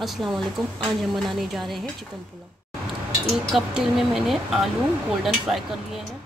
अस्सलाम वालेकुम आज हम बनाने जा रहे हैं चिकन पुलाव। एक कप तेल में मैंने आलू गोल्डन फ्राई कर लिए हैं।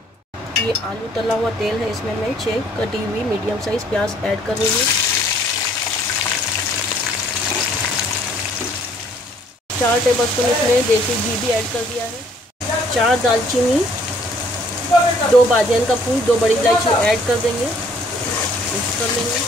ये आलू तला हुआ तेल है, इसमें मैं छः कटी हुई मीडियम साइज़ प्याज ऐड कर रही हूँ। चार टेबल स्पून इसमें देसी घी भी ऐड कर दिया है। चार दालचीनी, दो बादियान का फूल, दो बड़ी इलायची ऐड कर देंगे। मिक्स कर लेंगे।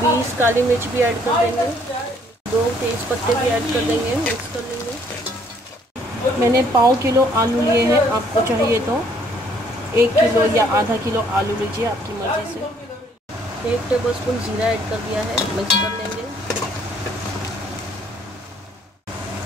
बीस काली मिर्च भी ऐड कर देंगे। दो तेज पत्ते भी ऐड कर देंगे मिक्स कर लेंगे। मैंने पाव किलो आलू लिए हैं, आपको चाहिए तो। एक किलो या आधा किलो आलू लीजिए, आपकी मर्ज़ी से। एक टेबल स्पून ज़ीरा ऐड कर दिया है मिक्स कर लेंगे।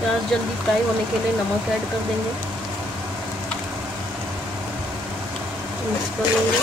प्याज जल्दी फ्राई होने के लिए नमक ऐड कर देंगे। मिक्स कर लेंगे।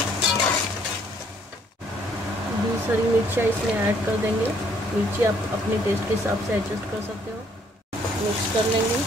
बीस हरी मिर्चा इसमें ऐड कर देंगे। मिर्ची आप अपने टेस्ट के हिसाब से एडजस्ट कर सकते हो। मिक्स कर लेंगे।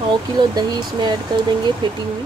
पाव किलो दही इसमें ऐड कर देंगे फेटी हुई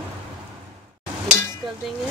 मिक्स कर देंगे।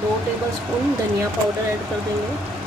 दो टेबल स्पून धनिया पाउडर ऐड कर देंगे।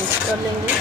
मिक्स कर लेंगे।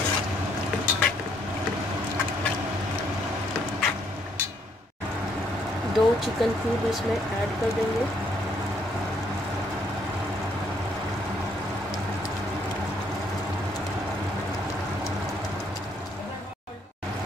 दो चिकन क्यूब इसमें ऐड कर देंगे।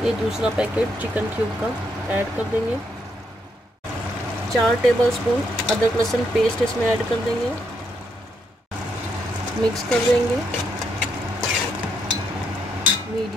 ये दूसरा पैकेट चिकन क्यूब का ऐड कर देंगे। चार टेबल स्पून अदरक लहसुन पेस्ट इसमें ऐड कर देंगे। मिक्स कर देंगे।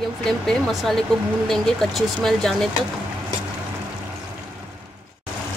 मीडियम फ्लेम पे मसाले को भून देंगे कच्ची स्मेल जाने तक।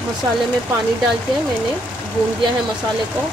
मसाले में पानी डाल के मैंने भून दिया है मसाले को।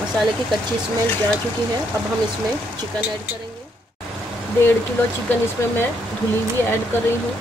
मसाले की कच्ची स्मेल जा चुकी है। अब हम इसमें चिकन ऐड करेंगे। डेढ़ किलो चिकन इसमें मैं धुली हुई ऐड कर रही हूँ।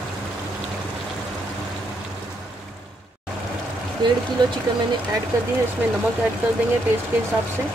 डेढ़ किलो चिकन मैंने ऐड कर दी है। इसमें नमक ऐड कर देंगे टेस्ट के हिसाब से।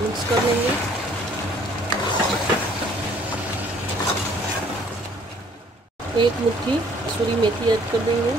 मिक्स कर लेंगे। एक मुट्ठी सूरी मेथी ऐड कर देंगे।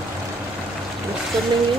मिक्स कर लेंगे।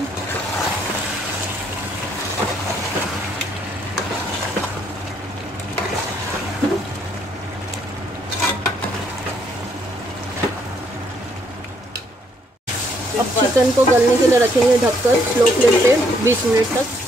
अब चिकन को गलने के लिए रखेंगे ढककर स्लो फ्लेम पे 20 मिनट तक।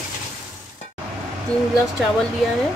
तीन गिलास चावल लिया है।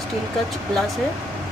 स्टील का गिलास है।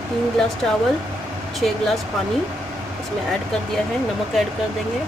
तीन गिलास चावल छः गिलास पानी। इसमें ऐड कर दिया है। नमक ऐड कर देंगे।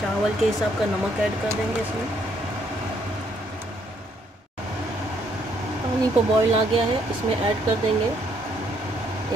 चावल के हिसाब का नमक ऐड कर देंगे इसमें। पानी को बॉईल आ गया है। इसमें ऐड कर देंगे।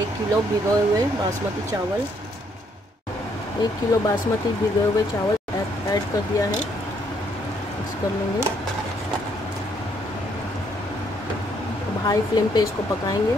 एक किलो भिगोए हुए बासमती चावल। एक किलो बासमती भिगोए हुए चावल ऐड कर दिया है। मिक्स कर लेंगे। अब हाई फ्लेम पे इसको पकाएँगे।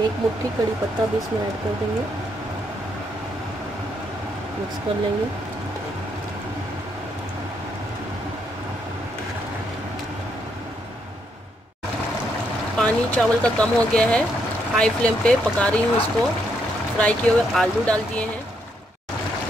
एक मुट्ठी कड़ी पत्ता भी इसमें ऐड कर देंगे। मिक्स कर लेंगे। पानी चावल का कम हो गया है। हाई फ्लेम पे पका रही हूँ इसको। फ्राई किए हुए आलू डाल दिए हैं।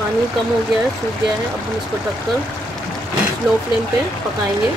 पानी कम हो गया है, सूख गया है। अब हम इसको ढककर स्लो फ्लेम पे पकाएँगे।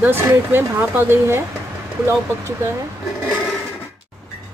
दस मिनट में भाप आ गई है, पुलाव पक चुका है।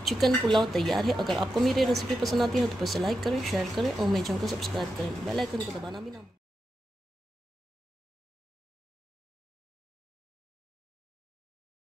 चिकन पुलाव तैयार है। अगर आपको मेरी रेसिपी पसंद आती है तो इसे लाइक करें शेयर करें और मेरे चैनल को सब्सक्राइब करें। बेल आइकन को दबाना भी ना